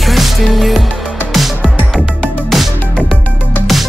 trust in you.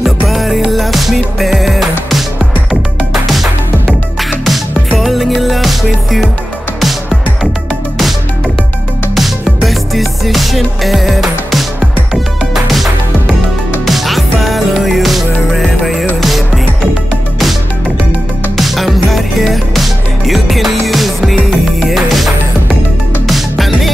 Nobody loves me better. Falling in love with you. Best decision ever.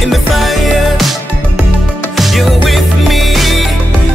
In the fire, you're with me.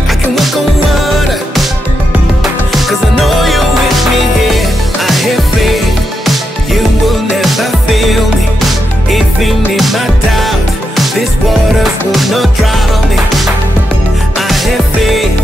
I can walk on water. Cause I know you're with me here. I have faith. You will never fail me. Even in my doubt, these waters will not drown me. I have faith.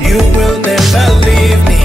You will never leave me.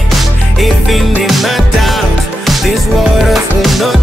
Even in my doubt, these waters will not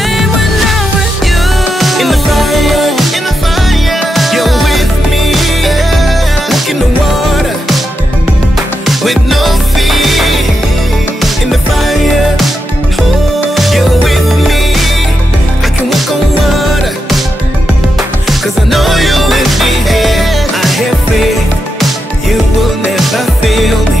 you will never fail me.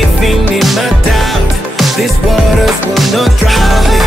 Even in my doubt, these waters will not drown me.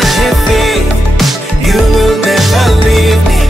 I have faith, you will never leave me.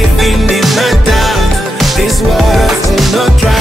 Even in my doubt, these waters will not drown me